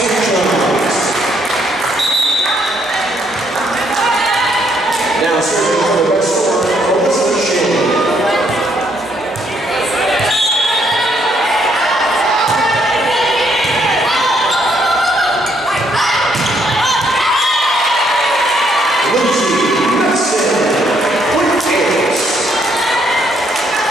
sete anos.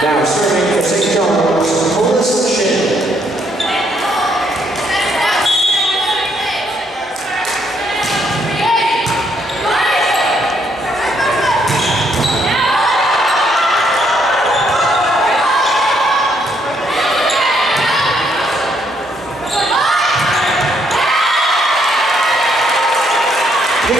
Now serving for St. John's, Melissa Chin.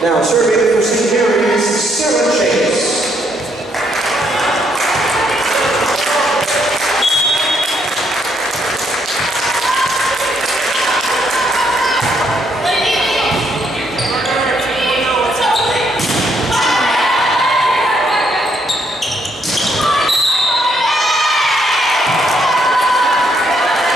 Now, survey the procedure.